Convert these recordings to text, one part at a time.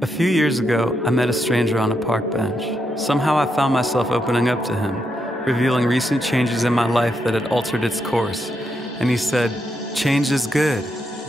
A few years ago, I met a stranger on a park bench. Somehow I found myself opening up to him, revealing recent changes in my life that had altered its course. And he said, Change is good,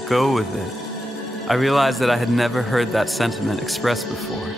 go with it. I realized that I had never heard that sentiment expressed before.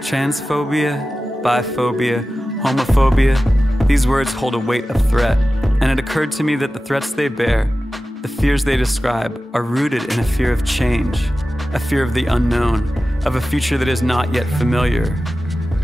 Transphobia, biphobia, homophobia, these words hold a weight of threat, and it occurred to me that the threats they bear, the fears they describe, are rooted in a fear of change, a fear of the unknown, of a future that is not yet familiar,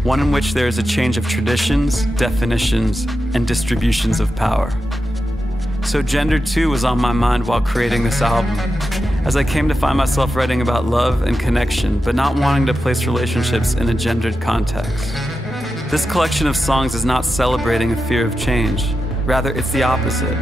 one in which there is a change of traditions, definitions, and distributions of power. So, gender too was on my mind while creating this album, as I came to find myself writing about love and connection, but not wanting to place relationships in a gendered context. This collection of songs is not celebrating a fear of change, rather, it's the opposite.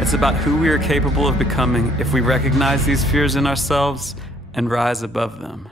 It's about who we are capable of becoming if we recognize these fears in ourselves and rise above them.